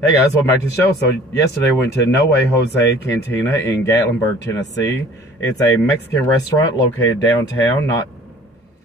Hey guys, welcome back to the show. So yesterday we went to No Way Jose Cantina in Gatlinburg, Tennessee. It's a Mexican restaurant located downtown, not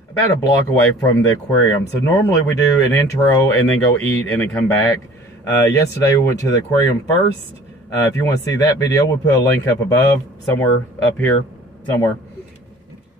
about a block away from the aquarium. So normally we do an intro and then go eat and then come back. Uh, yesterday we went to the aquarium first. Uh, if you want to see that video, we'll put a link up above, somewhere up here, somewhere.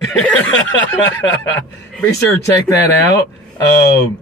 Be sure to check that out. Um,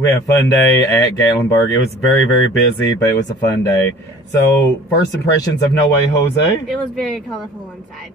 we had a fun day at Gatlinburg. It was very, very busy, but it was a fun day. So, first impressions of No Way Jose? It was very colorful inside.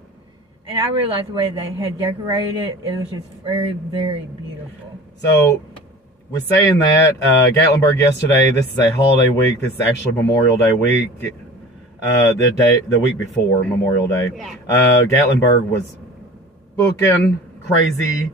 And I really liked the way they had decorated it. It was just very, very beautiful. So, with saying that, uh, Gatlinburg yesterday, this is a holiday week. This is actually Memorial Day week. Uh, the day, the week before Memorial Day. Yeah. Uh, Gatlinburg was booking crazy,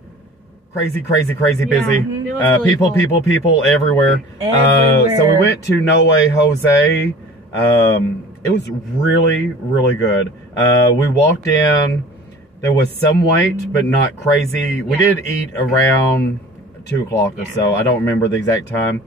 crazy, crazy, crazy Yeah, busy. was Uh, really people, full. people, people everywhere. Uh, so we went to No Way Jose. Um, it was really, really good. Uh, we walked in. There was some wait, but not crazy. We Yeah. did eat around two o'clock or so. I don't remember the exact time.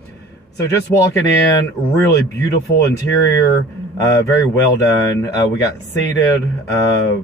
So just walking in, really beautiful interior, uh, very well done. Uh, we got seated. Uh,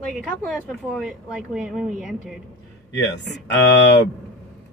Like a couple minutes before, we, like when, when we entered, yes. Uh,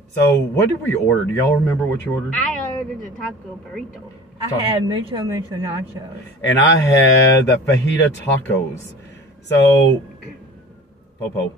so what did we order? Do y'all remember what you ordered? I ordered a taco burrito. I Sorry. had mucho, mucho nachos. And I had the fajita tacos. So, popo.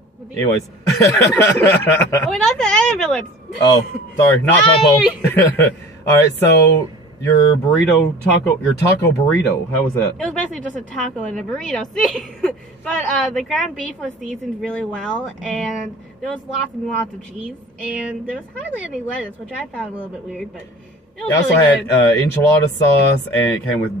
With the- Anyways. Oh, not the ambulance. oh, sorry, not Sorry. popo. All right, so your burrito taco, your taco burrito. How was that? It was basically just a taco and a burrito. See, but uh, the ground beef was seasoned really well, and there was lots and lots of cheese, and there was hardly any lettuce, which I found a little bit weird, but it was I also really had uh, enchilada sauce, and it came with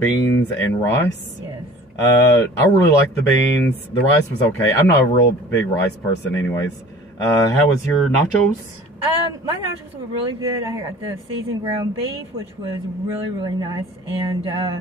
beans and rice. Yes. Uh, I really liked the beans. The rice was okay. I'm not a real big rice person, anyways. Uh, how was your nachos? Um, my nachos were really good. I got the seasoned ground beef, which was really, really nice. And uh,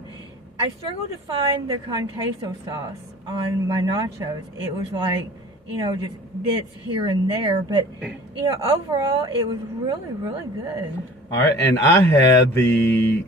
I struggled to find the con queso sauce on my nachos. It was like, you know, just bits here and there. But, you know, overall, it was really, really good. All right, and I had the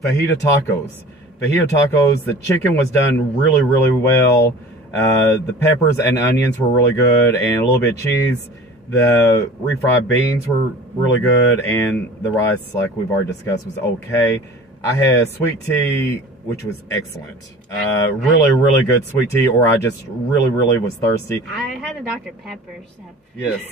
fajita tacos. Fajita tacos. The chicken was done really, really well. Uh, the peppers and onions were really good, and a little bit of cheese. The refried beans were really good, and the rice, like we've already discussed, was okay. I had sweet tea, which was excellent. Uh, really, really good sweet tea, or I just really, really was thirsty. I had a Dr. Pepper. So. Yes.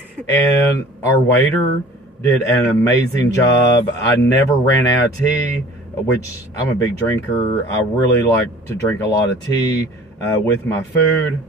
and our waiter did an amazing job. I never ran out of tea, which I'm a big drinker. I really like to drink a lot of tea uh, with my food.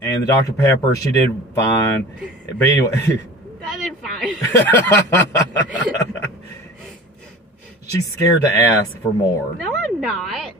And the Dr. Pepper, she did fine. But anyway, That did fine. she's scared to ask for more. no, I'm not.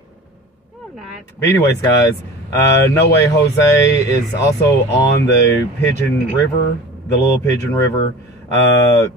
No, I'm not. But anyways, guys, uh, No Way Jose is also on the Pigeon River, the Little Pigeon River. Uh,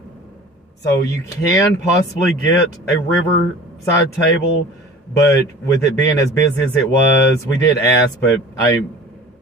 so you can possibly get a riverside table, but with it being as busy as it was, we did ask, but I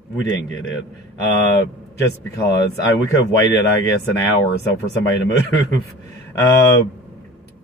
we didn't get it. Uh, just because I we could have waited, I guess, an hour or so for somebody to move. uh,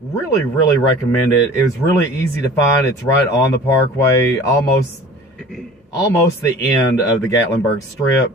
really, really recommend it. It was really easy to find. It's right on the parkway, almost, almost the end of the Gatlinburg Strip.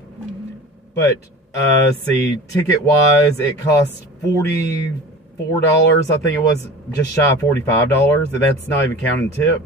But uh, see, ticket wise, it cost forty four dollars. I think it was just shy of forty five dollars. That's not even counting tip.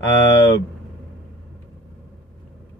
Uh,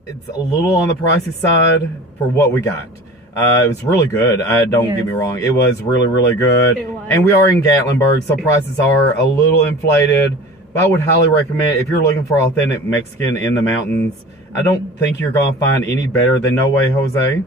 it's a little on the pricey side for what we got. Uh, it was really good. I don't Yes. get me wrong. It was really, really good. It was. And we are in Gatlinburg, so prices are a little inflated. But I would highly recommend if you're looking for authentic Mexican in the mountains. I don't think you're gonna find any better than No Way Jose.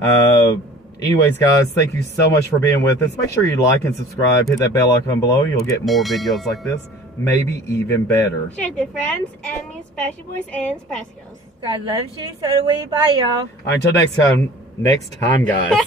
Uh, anyways, guys, thank you so much for being with us. Make sure you like and subscribe. Hit that bell icon below. You'll get more videos like this, maybe even better. Share with your friends, enemies, special boys, and spice girls. God loves you, so do we. Bye, y'all. All right, until next time. Next time, guys.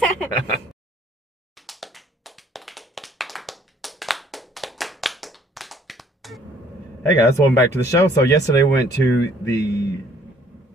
hey guys, welcome back to the show. So yesterday we went to the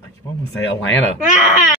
I keep wanting to say Atlanta. Ah!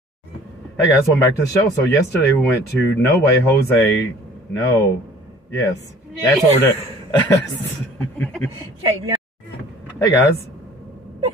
Hey guys, welcome back to the show. So yesterday we went to No Way Jose. No. Yes. That's what we're doing. No. hey guys.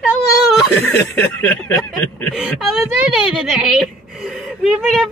Hello. How was your day today? Been here